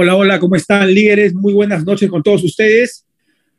Hola, hola, ¿cómo están líderes? Muy buenas noches con todos ustedes.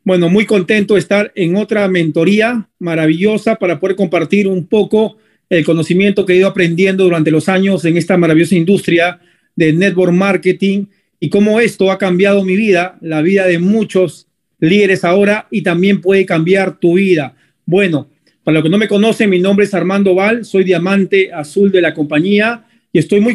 Bueno, muy contento de estar en otra mentoría maravillosa para poder compartir un poco el conocimiento que he ido aprendiendo durante los años en esta maravillosa industria de network marketing y cómo esto ha cambiado mi vida, la vida de muchos líderes ahora y también puede cambiar tu vida. Bueno, para los que no me conocen, mi nombre es Armando Val, soy diamante azul de la compañía y estoy muy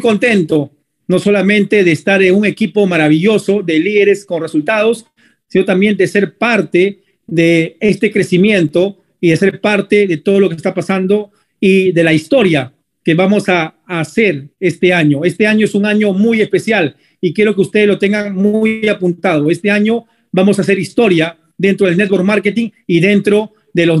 contento no solamente de estar en un equipo maravilloso de líderes con resultados, sino también de ser parte de este crecimiento y de ser parte de todo lo que está pasando y de la historia que vamos a, hacer este año. Este año es un año muy especial y quiero que ustedes lo tengan muy apuntado. Este año vamos a hacer historia dentro del network marketing y dentro de los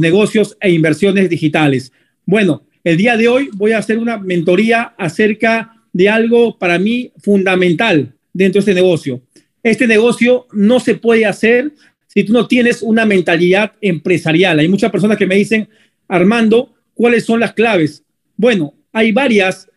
negocios e inversiones digitales. Bueno, el día de hoy voy a hacer una mentoría acerca de algo para mí fundamental dentro de este negocio. Este negocio no se puede hacer si tú no tienes una mentalidad empresarial. Hay muchas personas que me dicen, Armando, ¿cuáles son las claves? Bueno, hay varias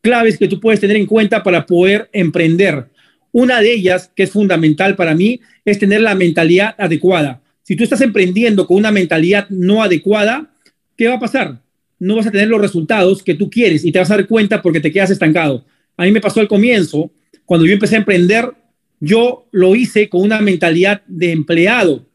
claves que tú puedes tener en cuenta para poder emprender. Una de ellas, que es fundamental para mí, es tener la mentalidad adecuada. Si tú estás emprendiendo con una mentalidad no adecuada, ¿qué va a pasar? No vas a tener los resultados que tú quieres y te vas a dar cuenta porque te quedas estancado. A mí me pasó al comienzo, cuando yo empecé a emprender, yo lo hice con una mentalidad de empleado.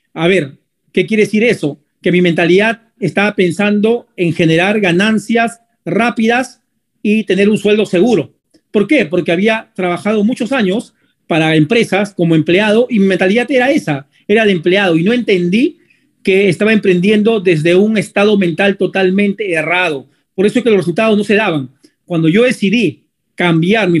A ver, ¿qué quiere decir eso? Que mi mentalidad estaba pensando en generar ganancias rápidas y tener un sueldo seguro. ¿Por qué? Porque había trabajado muchos años para empresas como empleado y mi mentalidad era esa, era de empleado y no entendí que estaba emprendiendo desde un estado mental totalmente errado. Por eso es que los resultados no se daban. Cuando yo decidí cambiar mi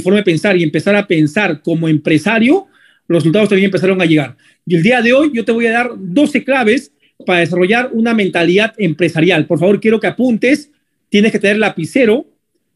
forma de pensar y empezar a pensar como empresario, los resultados también empezaron a llegar. Y el día de hoy yo te voy a dar 12 claves para desarrollar una mentalidad empresarial. Por favor, quiero que apuntes. Tienes que tener lapicero,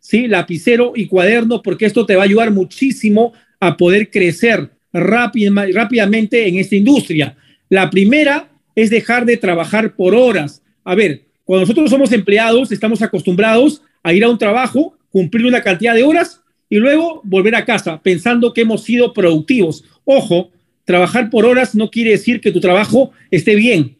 ¿sí? Lapicero y cuaderno, porque esto te va a ayudar muchísimo a poder crecer rápidamente en esta industria. La primera es dejar de trabajar por horas. A ver, cuando nosotros somos empleados, estamos acostumbrados a ir a un trabajo, cumplir una cantidad de horas y luego volver a casa pensando que hemos sido productivos. Ojo, trabajar por horas no quiere decir que tu trabajo esté bien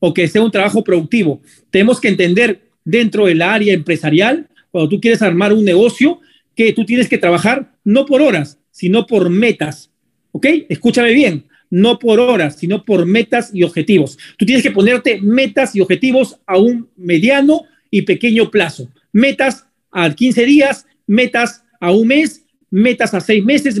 o que sea un trabajo productivo. Tenemos que entender dentro del área empresarial, cuando tú quieres armar un negocio, que tú tienes que trabajar no por horas, sino por metas. ¿Ok? Escúchame bien no por horas, sino por metas y objetivos. Tú tienes que ponerte metas y objetivos a un mediano y pequeño plazo. Metas a 15 días, metas a un mes, metas a seis meses,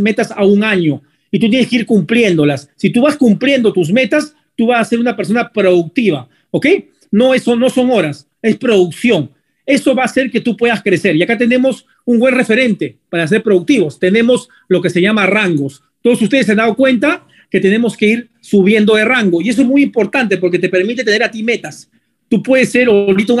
metas a un año. Y tú tienes que ir cumpliéndolas. Si tú vas cumpliendo tus metas, tú vas a ser una persona productiva, ¿ok? No, eso no son horas, es producción. Eso va a hacer que tú puedas crecer. Y acá tenemos un buen referente para ser productivos. Tenemos lo que se llama rangos. Todos ustedes se han dado cuenta que tenemos que ir subiendo de rango. Y eso es muy importante porque te permite tener a ti metas. Tú puedes ser ahorita un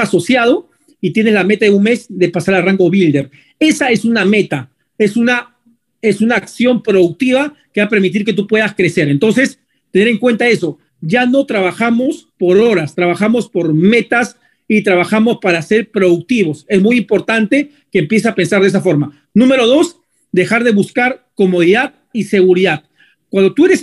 asociado y tienes la meta de un mes de pasar al rango builder. Esa es una meta, es una, es una acción productiva que va a permitir que tú puedas crecer. Entonces, tener en cuenta eso. Ya no trabajamos por horas, trabajamos por metas y trabajamos para ser productivos. Es muy importante que empieces a pensar de esa forma. Número dos, dejar de buscar comodidad y seguridad. Cuando tú eres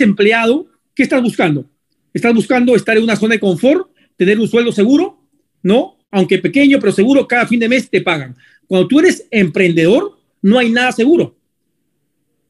empleado, ¿qué estás buscando? ¿Estás buscando estar en una zona de confort, tener un sueldo seguro? ¿No? Aunque pequeño, pero seguro, cada fin de mes te pagan. Cuando tú eres emprendedor, no hay nada seguro.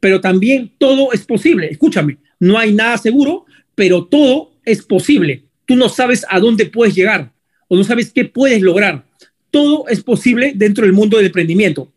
Pero también todo es posible. Escúchame, no hay nada seguro, pero todo es posible. Tú no sabes a dónde puedes llegar o no sabes qué puedes lograr. Todo es posible dentro del mundo del emprendimiento.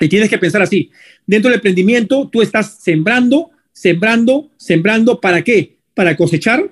Y tienes que pensar así. Dentro del emprendimiento, tú estás sembrando sembrando, sembrando, ¿para qué? Para cosechar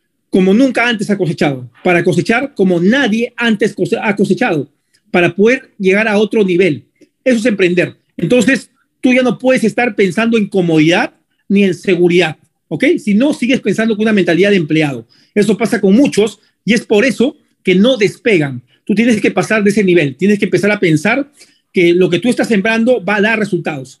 como nunca antes ha cosechado, para cosechar como nadie antes ha cosechado, para poder llegar a otro nivel. Eso es emprender. Entonces, tú ya no puedes estar pensando en comodidad ni en seguridad, ¿ok? Si no, sigues pensando con una mentalidad de empleado. Eso pasa con muchos y es por eso que no despegan. Tú tienes que pasar de ese nivel, tienes que empezar a pensar que lo que tú estás sembrando va a dar resultados,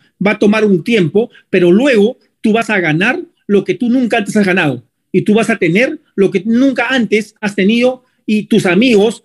va a tomar un tiempo, pero luego tú vas a ganar lo que tú nunca antes has ganado y tú vas a tener lo que nunca antes has tenido y tus amigos,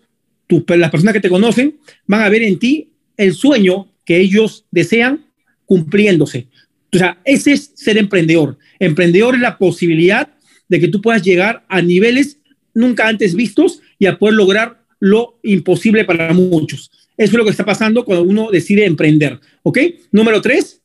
las personas que te conocen, van a ver en ti el sueño que ellos desean cumpliéndose. O sea, ese es ser emprendedor. Emprendedor es la posibilidad de que tú puedas llegar a niveles nunca antes vistos y a poder lograr lo imposible para muchos. Eso es lo que está pasando cuando uno decide emprender. ¿Ok? Número tres.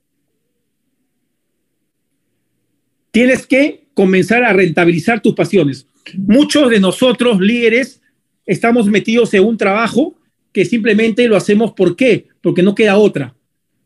Tienes que comenzar a rentabilizar tus pasiones. Muchos de nosotros, líderes, estamos metidos en un trabajo que simplemente lo hacemos ¿por qué? Porque no queda otra.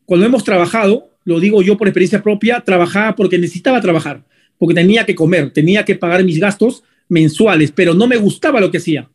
Cuando hemos trabajado, lo digo yo por experiencia propia, trabajaba porque necesitaba trabajar, porque tenía que comer, tenía que pagar mis gastos mensuales, pero no me gustaba lo que hacía.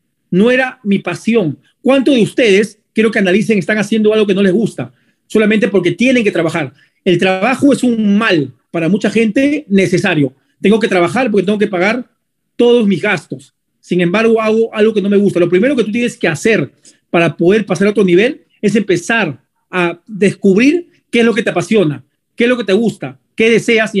No era mi pasión. ¿Cuántos de ustedes, quiero que analicen, están haciendo algo que no les gusta, solamente porque tienen que trabajar? El trabajo es un mal para mucha gente necesario. Tengo que trabajar porque tengo que pagar todos mis gastos. Sin embargo, hago algo que no me gusta. Lo primero que tú tienes que hacer para poder pasar a otro nivel es empezar a descubrir qué es lo que te apasiona, qué es lo que te gusta, qué deseas y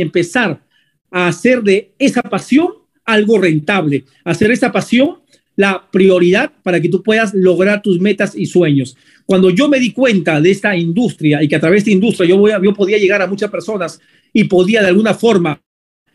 empezar a hacer de esa pasión algo rentable, hacer esa pasión la prioridad para que tú puedas lograr tus metas y sueños. Cuando yo me di cuenta de esta industria y que a través de esta industria yo, voy yo podía llegar a muchas personas y podía de alguna forma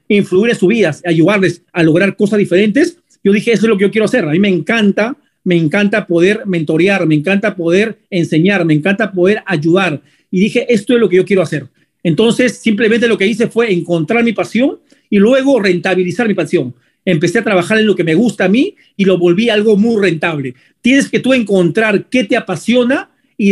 influir en sus vidas, ayudarles a lograr cosas diferentes, yo dije, eso es lo que yo quiero hacer. A mí me encanta, me encanta poder mentorear, me encanta poder enseñar, me encanta poder ayudar. Y dije, esto es lo que yo quiero hacer. Entonces, simplemente lo que hice fue encontrar mi pasión y luego rentabilizar mi pasión. Empecé a trabajar en lo que me gusta a mí y lo volví algo muy rentable. Tienes que tú encontrar qué te apasiona y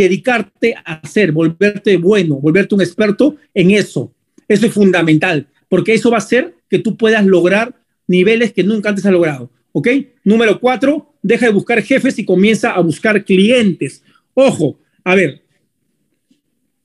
dedicarte a hacer, volverte bueno, volverte un experto en eso. Eso es fundamental porque eso va a hacer que tú puedas lograr niveles que nunca antes has logrado. ¿Ok? Número cuatro, deja de buscar jefes y comienza a buscar clientes. Ojo, a ver,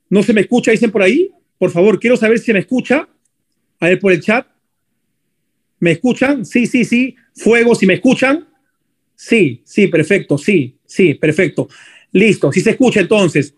¿no se me escucha? Dicen por ahí. Por favor, quiero saber si se me escucha. A ver por el chat. ¿Me escuchan? Sí, sí, sí. Fuego, si me escuchan. Sí, sí, perfecto. Sí, sí, perfecto. Listo. Si se escucha entonces,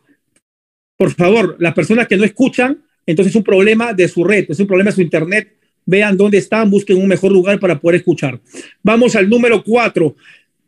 por favor, las personas que no escuchan, entonces es un problema de su red, es un problema de su internet. Vean dónde están, busquen un mejor lugar para poder escuchar. Vamos al número cuatro.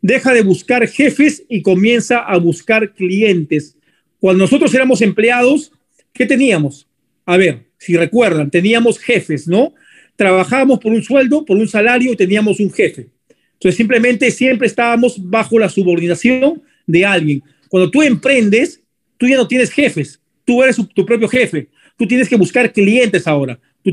Deja de buscar jefes y comienza a buscar clientes. Cuando nosotros éramos empleados, ¿qué teníamos? A ver, si recuerdan, teníamos jefes, ¿no? Trabajábamos por un sueldo, por un salario y teníamos un jefe. Entonces simplemente siempre estábamos bajo la subordinación de alguien. Cuando tú emprendes, tú ya no tienes jefes, tú eres tu propio jefe. Tú tienes que buscar clientes ahora. Tú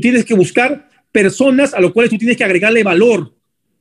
tienes que buscar personas a las cuales tú tienes que agregarle valor.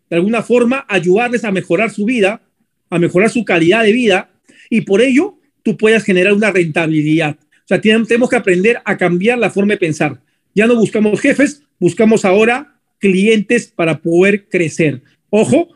De alguna forma, ayudarles a mejorar su vida, a mejorar su calidad de vida. Y por ello, tú puedes generar una rentabilidad. O sea, tenemos que aprender a cambiar la forma de pensar. Ya no buscamos jefes, buscamos ahora clientes para poder crecer. Ojo,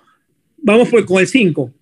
vamos con el 5.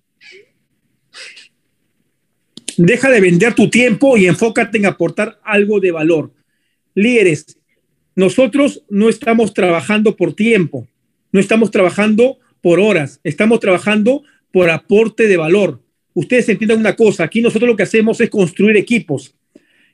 Deja de vender tu tiempo y enfócate en aportar algo de valor líderes, nosotros no estamos trabajando por tiempo, no estamos trabajando por horas, estamos trabajando por aporte de valor. Ustedes entiendan una cosa, aquí nosotros lo que hacemos es construir equipos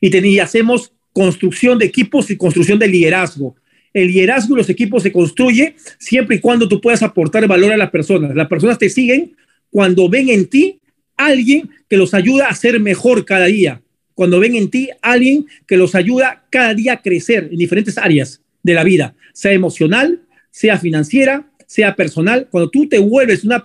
y, hacemos construcción de equipos y construcción de liderazgo. El liderazgo y los equipos se construye siempre y cuando tú puedas aportar valor a las personas. Las personas te siguen cuando ven en ti alguien que los ayuda a ser mejor cada día cuando ven en ti alguien que los ayuda cada día a crecer en diferentes áreas de la vida, sea emocional, sea financiera, sea personal. Cuando tú te vuelves una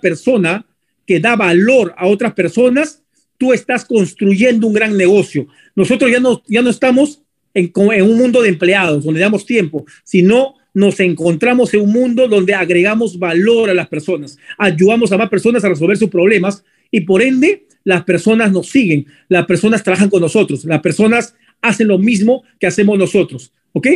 persona que da valor a otras personas, tú estás construyendo un gran negocio. Nosotros ya no, ya no estamos en, un mundo de empleados, donde damos tiempo, sino nos encontramos en un mundo donde agregamos valor a las personas, ayudamos a más personas a resolver sus problemas y por ende las personas nos siguen, las personas trabajan con nosotros, las personas hacen lo mismo que hacemos nosotros. ¿Ok?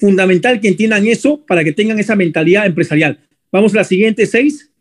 Fundamental que entiendan eso para que tengan esa mentalidad empresarial. Vamos a la siguiente seis.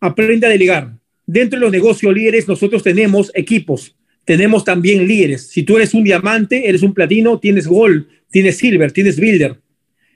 Aprende a delegar. Dentro de los negocios líderes, nosotros tenemos equipos, tenemos también líderes. Si tú eres un diamante, eres un platino, tienes gold, tienes silver, tienes builder.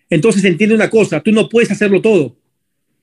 Entonces entiende una cosa, tú no puedes hacerlo todo.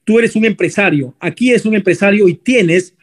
Tú eres un empresario. Aquí es un empresario y tienes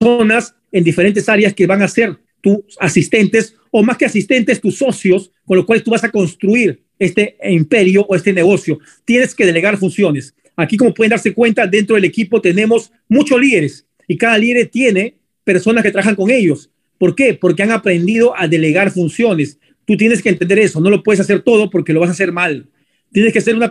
personas en diferentes áreas que van a ser tus asistentes o más que asistentes, tus socios, con los cuales tú vas a construir este imperio o este negocio. Tienes que delegar funciones. Aquí, como pueden darse cuenta, dentro del equipo tenemos muchos líderes y cada líder tiene personas que trabajan con ellos. ¿Por qué? Porque han aprendido a delegar funciones. Tú tienes que entender eso, no lo puedes hacer todo porque lo vas a hacer mal. Tienes que ser una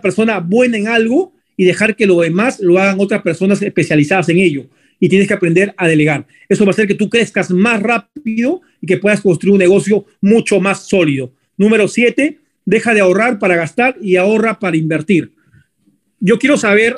persona buena en algo y dejar que lo demás lo hagan otras personas especializadas en ello. Y tienes que aprender a delegar. Eso va a hacer que tú crezcas más rápido y que puedas construir un negocio mucho más sólido. Número siete, deja de ahorrar para gastar y ahorra para invertir. Yo quiero saber,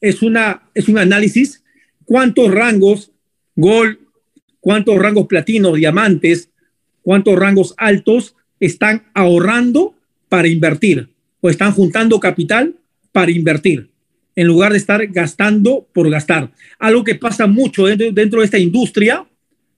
es, una, es un análisis, cuántos rangos Gold, cuántos rangos platinos, diamantes, cuántos rangos altos están ahorrando para invertir o están juntando capital para invertir en lugar de estar gastando por gastar. Algo que pasa mucho dentro, dentro de esta industria,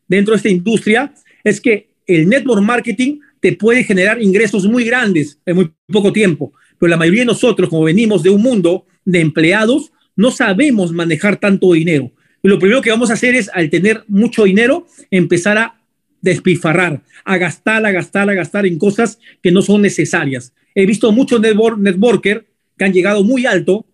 dentro de esta industria, es que el network marketing te puede generar ingresos muy grandes en muy poco tiempo, pero la mayoría de nosotros, como venimos de un mundo de empleados, no sabemos manejar tanto dinero. Lo primero que vamos a hacer es, al tener mucho dinero, empezar a despifarrar, a gastar, a gastar, a gastar en cosas que no son necesarias. He visto muchos network, networkers que han llegado muy alto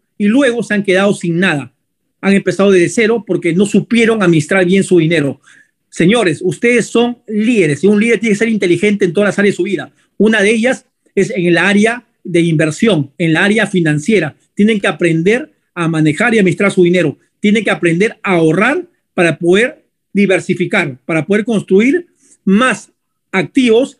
y luego se han quedado sin nada. Han empezado desde cero porque no supieron administrar bien su dinero. Señores, ustedes son líderes y un líder tiene que ser inteligente en todas las áreas de su vida. Una de ellas es en el área de inversión, en la área financiera. Tienen que aprender a manejar y administrar su dinero. Tienen que aprender a ahorrar para poder diversificar, para poder construir más activos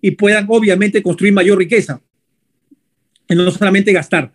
y puedan obviamente construir mayor riqueza. No solamente gastar.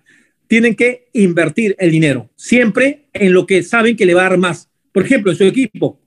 Tienen que invertir el dinero, siempre en lo que saben que le va a dar más. Por ejemplo, en su equipo,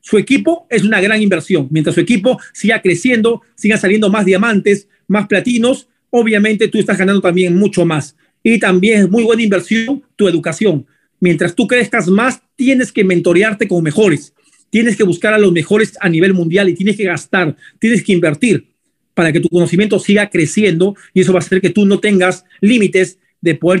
su equipo es una gran inversión. Mientras su equipo siga creciendo, siga saliendo más diamantes, más platinos, obviamente tú estás ganando también mucho más. Y también es muy buena inversión tu educación. Mientras tú crezcas más, tienes que mentorearte con mejores. Tienes que buscar a los mejores a nivel mundial y tienes que gastar, tienes que invertir para que tu conocimiento siga creciendo y eso va a hacer que tú no tengas límites de poder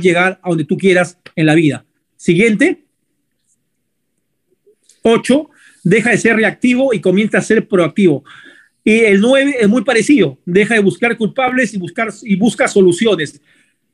llegar a donde tú quieras en la vida. Siguiente. Ocho, deja de ser reactivo y comienza a ser proactivo. Y el 9 es muy parecido, deja de buscar culpables y, buscar, y busca soluciones.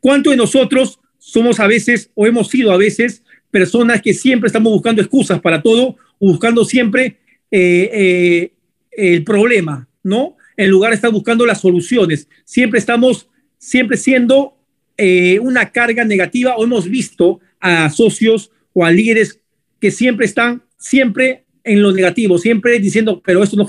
¿Cuántos de nosotros somos a veces o hemos sido a veces personas que siempre estamos buscando excusas para todo, buscando siempre eh, eh, el problema, ¿no? En lugar de estar buscando las soluciones. Siempre estamos, siempre siendo eh, una carga negativa o hemos visto a socios o a líderes que siempre están, siempre en lo negativo, siempre diciendo, pero esto no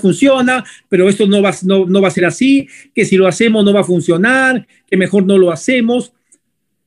funciona, pero esto no va, no, no va a ser así, que si lo hacemos no va a funcionar, que mejor no lo hacemos.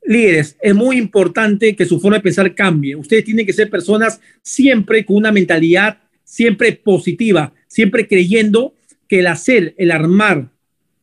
Líderes, es muy importante que su forma de pensar cambie. Ustedes tienen que ser personas siempre con una mentalidad siempre positiva, siempre creyendo que el hacer, el armar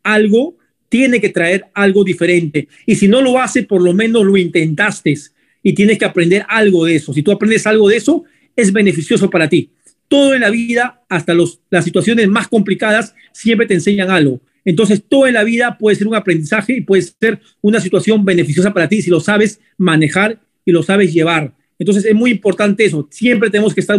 algo, tiene que traer algo diferente. Y si no lo hace, por lo menos lo intentaste y tienes que aprender algo de eso. Si tú aprendes algo de eso, es beneficioso para ti todo en la vida, hasta las situaciones más complicadas, siempre te enseñan algo. Entonces, todo en la vida puede ser un aprendizaje y puede ser una situación beneficiosa para ti si lo sabes manejar y lo sabes llevar. Entonces, es muy importante eso. Siempre tenemos que estar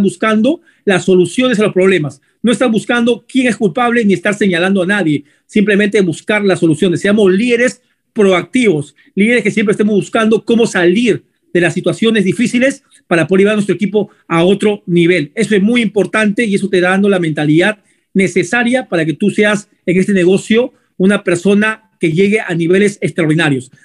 buscando las soluciones a los problemas. No estar buscando quién es culpable ni estar señalando a nadie. Simplemente buscar las soluciones. Seamos líderes proactivos, líderes que siempre estemos buscando cómo salir de las situaciones difíciles para poder llevar a nuestro equipo a otro nivel. Eso es muy importante y eso te da la mentalidad necesaria para que tú seas en este negocio una persona que llegue a niveles extraordinarios.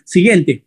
Siguiente.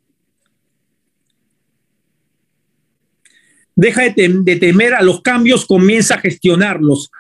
Deja de, temer a los cambios, comienza a gestionarlos.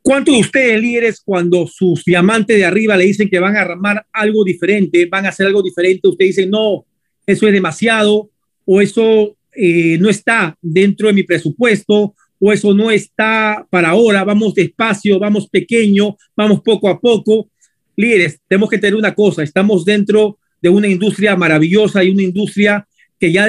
¿Cuántos de ustedes, líderes, cuando sus diamantes de arriba le dicen que van a armar algo diferente, van a hacer algo diferente, ustedes dicen, no, eso es demasiado, o eso eh, no está dentro de mi presupuesto o eso no está para ahora, vamos despacio, vamos pequeño, vamos poco a poco. Líderes, tenemos que tener una cosa, estamos dentro de una industria maravillosa y una industria que ya ha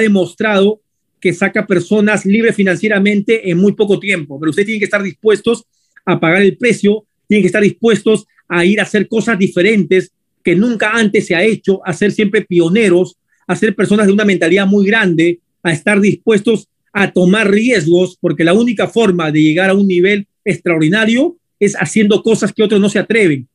demostrado que saca personas libres financieramente en muy poco tiempo, pero ustedes tienen que estar dispuestos a pagar el precio, tienen que estar dispuestos a ir a hacer cosas diferentes que nunca antes se ha hecho, a ser siempre pioneros, a ser personas de una mentalidad muy grande, a estar dispuestos a tomar riesgos, porque la única forma de llegar a un nivel extraordinario es haciendo cosas que otros no se atreven,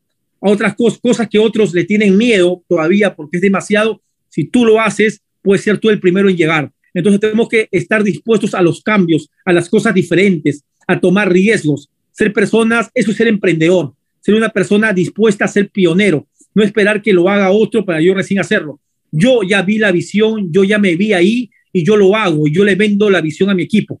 a otras cosas que otros le tienen miedo todavía porque es demasiado. Si tú lo haces, puedes ser tú el primero en llegar. Entonces tenemos que estar dispuestos a los cambios, a las cosas diferentes, a tomar riesgos. Ser personas, eso es ser emprendedor, ser una persona dispuesta a ser pionero, no esperar que lo haga otro para yo recién hacerlo. Yo ya vi la visión, yo ya me vi ahí y yo lo hago, yo le vendo la visión a mi equipo.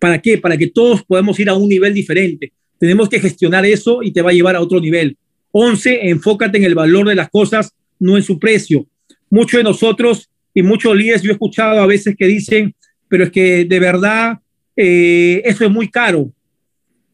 ¿Para qué? Para que todos podamos ir a un nivel diferente. Tenemos que gestionar eso y te va a llevar a otro nivel. 11, enfócate en el valor de las cosas, no en su precio. Muchos de nosotros y muchos líderes, yo he escuchado a veces que dicen, pero es que de verdad eh, eso es muy caro.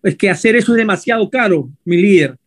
Es que hacer eso es demasiado caro, mi líder.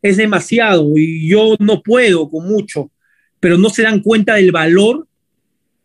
Es demasiado y yo no puedo con mucho, pero no se dan cuenta del valor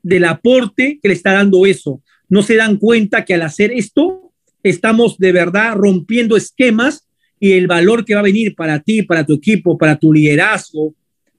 del aporte que le está dando eso. No se dan cuenta que al hacer esto estamos de verdad rompiendo esquemas y el valor que va a venir para ti, para tu equipo, para tu liderazgo,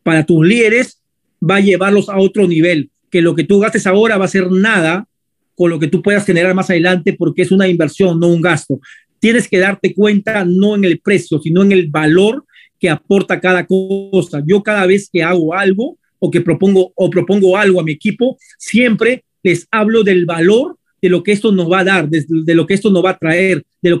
para tus líderes, va a llevarlos a otro nivel. Que lo que tú gastes ahora va a ser nada con lo que tú puedas generar más adelante porque es una inversión, no un gasto. Tienes que darte cuenta no en el precio, sino en el valor que aporta cada cosa. Yo cada vez que hago algo o que propongo o propongo algo a mi equipo, siempre les hablo del valor de lo que esto nos va a dar, de, de, lo que esto nos va a traer, de lo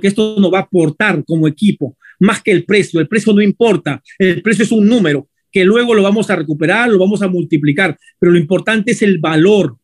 que esto nos va a aportar como equipo, más que el precio. El precio no importa, el precio es un número que luego lo vamos a recuperar, lo vamos a multiplicar, pero lo importante es el valor.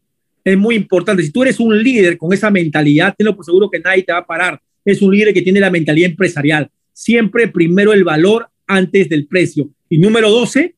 Es muy importante. Si tú eres un líder con esa mentalidad, tenlo por seguro que nadie te va a parar. Es un líder que tiene la mentalidad empresarial. Siempre primero el valor antes del precio. Y número 12,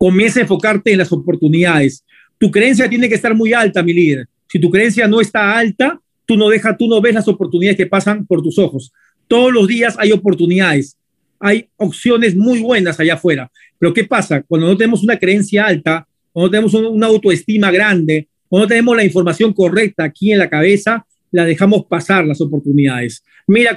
comienza a enfocarte en las oportunidades. Tu creencia tiene que estar muy alta, mi líder. Si tu creencia no está alta, tú no dejas, tú no ves las oportunidades que pasan por tus ojos. Todos los días hay oportunidades, hay opciones muy buenas allá afuera. Pero ¿qué pasa? Cuando no tenemos una creencia alta, cuando tenemos una autoestima grande, cuando tenemos la información correcta aquí en la cabeza, la dejamos pasar las oportunidades. Mira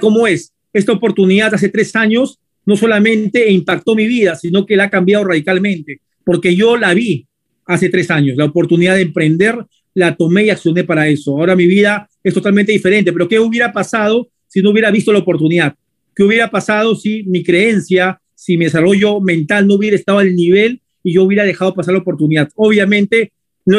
cómo es. Esta oportunidad hace tres años no solamente impactó mi vida, sino que la ha cambiado radicalmente, porque yo la vi, hace tres años. La oportunidad de emprender la tomé y accioné para eso. Ahora mi vida es totalmente diferente, pero ¿qué hubiera pasado si no hubiera visto la oportunidad? ¿Qué hubiera pasado si mi creencia, si mi desarrollo mental no hubiera estado al nivel y yo hubiera dejado pasar la oportunidad? Obviamente no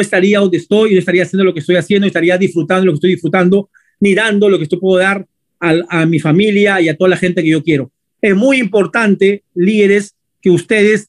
estaría donde estoy, no estaría haciendo lo que estoy haciendo, estaría disfrutando lo que estoy disfrutando, ni dando lo que esto puedo dar a, a mi familia y a toda la gente que yo quiero. Es muy importante, líderes, que ustedes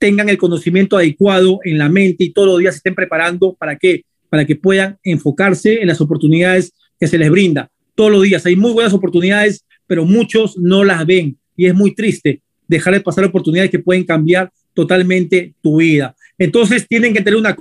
tengan el conocimiento adecuado en la mente y todos los días se estén preparando para qué? Para que puedan enfocarse en las oportunidades que se les brinda. Todos los días hay muy buenas oportunidades, pero muchos no las ven y es muy triste dejar de pasar oportunidades que pueden cambiar totalmente tu vida. Entonces tienen que tener una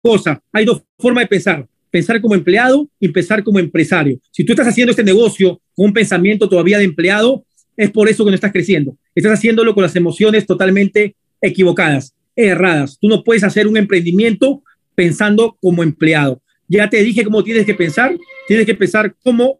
cosa, hay dos formas de pensar, pensar como empleado y pensar como empresario. Si tú estás haciendo este negocio con un pensamiento todavía de empleado, es por eso que no estás creciendo. Estás haciéndolo con las emociones totalmente equivocadas, erradas. Tú no puedes hacer un emprendimiento pensando como empleado. Ya te dije cómo tienes que pensar. Tienes que pensar cómo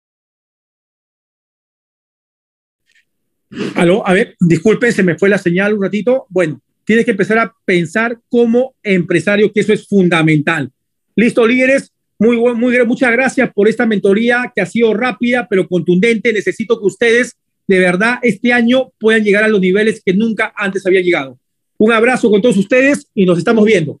Aló, a ver, disculpen, se me fue la señal un ratito. Bueno, tienes que empezar a pensar como empresario, que eso es fundamental. Listo, líderes. Muy, muy, muchas gracias por esta mentoría que ha sido rápida pero contundente. Necesito que ustedes de verdad este año puedan llegar a los niveles que nunca antes habían llegado. Un abrazo con todos ustedes y nos estamos viendo.